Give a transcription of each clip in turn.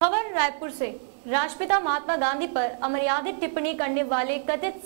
खबर रायपुर से। राष्ट्रपिता महात्मा गांधी पर अमर्यादित टिप्पणी करने वाले कथित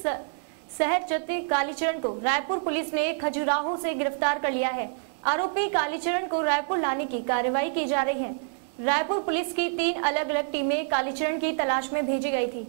सहचति कालीचरण को रायपुर पुलिस ने खजुराहो से गिरफ़्तार कर लिया है। आरोपी कालीचरण को रायपुर लाने की कार्रवाई की जा रही है। रायपुर पुलिस की तीन अलग अलग टीमें कालीचरण की तलाश में भेजी गई थी।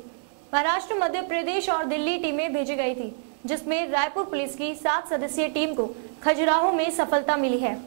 महाराष्ट्र, मध्य प्रदेश और दिल्ली टीमें भेजी गई थी, जिसमें रायपुर पुलिस की सात सदस्यीय टीम को खजुराहो में सफलता मिली है।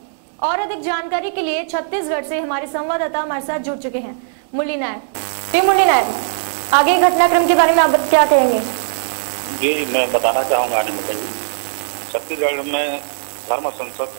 और अधिक जानकारी के लिए छत्तीसगढ़ से हमारे संवाददाता हमारे साथ जुड़ चुके हैं। मुरली नायक। जी मुरली नायक आगे घटनाक्रम के बारे में आप क्या कहेंगे? जी मैं बताना चाहूँगा छत्तीसगढ़ में धर्म संसद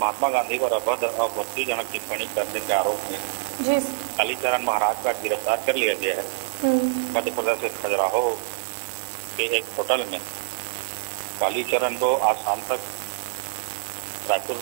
महात्मा गांधी पर अभद्र और भक्तिजनक टिप्पणी करने के आरोप में जी। कालीचरण महाराज का गिरफ़्तार कर लिया गया है। हम्म, मध्य प्रदेश के खजुराहो के एक होटल में कालीचरण को आज शाम तक रायपुर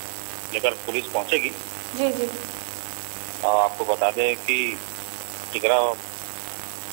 लेकर पुलिस पहुंचेगी। जी जी। और आपको बता दें कि टिगरा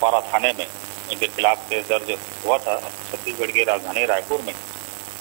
पारा थाने में इनके खिलाफ केस दर्ज हुआ था। छत्तीसगढ़ की राजधानी रायपुर में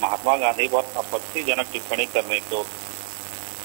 महात्मा गांधी पर आपत्तिजनक टिप्पणी करने को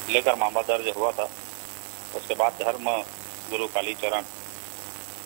लेकर मामला दर्ज हुआ था। उसके बाद धर्म गुरु कालीचरण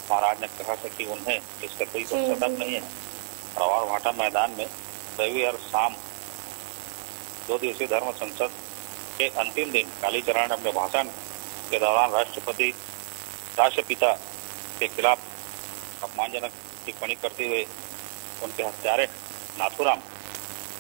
महाराज ने कहा था कि उन्हें इसका कोई पश्चाताप नहीं है। रवार भाटा मैदान में रविवार शाम दो दिवसीय धर्म संसद के अंतिम दिन कालीचरण ने अपने भाषण के दौरान राष्ट्रपति राष्ट्रपिता के खिलाफ अपमानजनक टिप्पणी करते हुए उनके हत्यारे नाथुराम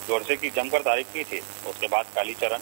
जोरसे की जमकर तारीफ़ की थी। उसके बाद कालीचरण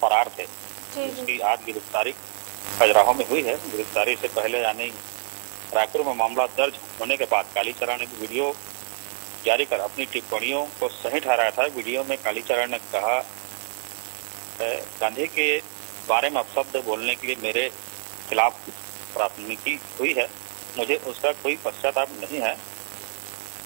फरार थे। उसकी आज गिरफ्तारी खजुराहो में हुई है। गिरफ्तारी से पहले यानी रायपुर में मामला दर्ज होने के बाद कालीचरण ने वीडियो जारी कर अपनी टिप्पणियों को सही ठहराया था। वीडियो में कालीचरण ने कहा "है, गांधी के बारे में अपशब्द बोलने के लिए मेरे खिलाफ प्राथमिकी हुई है। मुझे उसका कोई पश्चाताप नहीं है।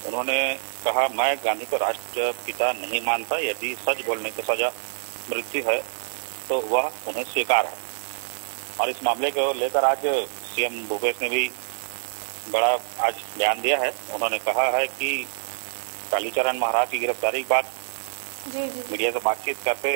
उन्होंने कहा मैं गांधी को राष्ट्रपिता नहीं मानता। यदि सच बोलने की सजा मृत्यु है तो वह उन्हें स्वीकार है। और इस मामले को लेकर आज सीएम भूपेश ने भी बड़ा आज बयान दिया है। उन्होंने कहा है कि कालीचरण महाराज की गिरफ्तारी के बाद मीडिया से बातचीत करते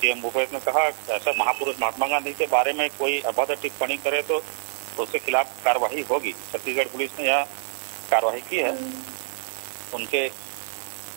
सीएम भूपेश ने कहा, ऐसा महापुरुष महात्मा गांधी के बारे में कोई अभद्र टिप्पणी करे तो उसके खिलाफ कार्रवाई होगी। छत्तीसगढ़ पुलिस ने यह कार्रवाई की है। उनके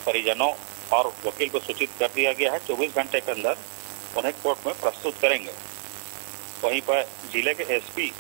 परिजनों और वकील को सूचित कर दिया गया है 24 घंटे के अंदर उन्हें कोर्ट में प्रस्तुत करेंगे। वहीं पर ज़िले के एसपी,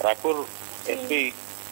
रायपुर एसपी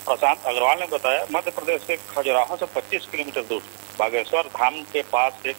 प्रशांत अग्रवाल ने बताया, मध्य प्रदेश के खजुराहो से 25 किलोमीटर दूर बागेश्वर धाम के पास एक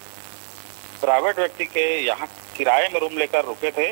प्राइवेट व्यक्ति के यहाँ किराए में रूम लेकर रुके थे,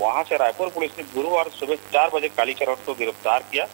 वहाँ से रायपुर पुलिस ने गुरुवार सुबह चार बजे कालीचरण को गिरफ़्तार किया।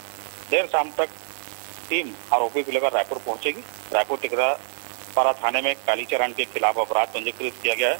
देर शाम तक टीम आरोपी को लेकर रायपुर पहुंचेगी। रायपुर टिकरा पारा थाने में कालीचरण के खिलाफ अपराध पंजीकृत किया गया है।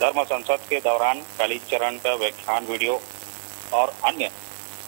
धर्म संसद के दौरान कालीचरण का व्याख्यान, वीडियो और अन्य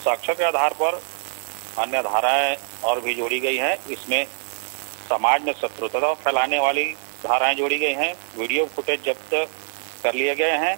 साक्ष्य के आधार पर अन्य धाराएँ और भी जोड़ी गई हैं। इसमें समाज में शत्रुता फैलाने वाली धाराएँ जोड़ी गई हैं, वीडियो फुटेज जब्त कर लिए गए हैं।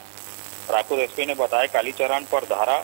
रायपुर एसपी ने बताया, काली कालीचरण पर धारा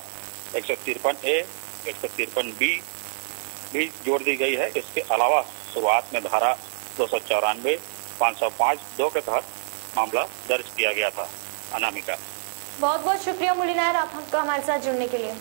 एक सौ तिरपन ए, एक सौ तिरपन बी भी जोड़ दी गई है। इसके अलावा शुरुआत में धारा दो सौ चौरानवे, पाँच सौ पाँच, दो के तहत मामला दर्ज किया गया था, अनामिका। बहुत बहुत शुक्रिया मुरली नायर, आप हमका हमारे साथ जुड़ने के लिए।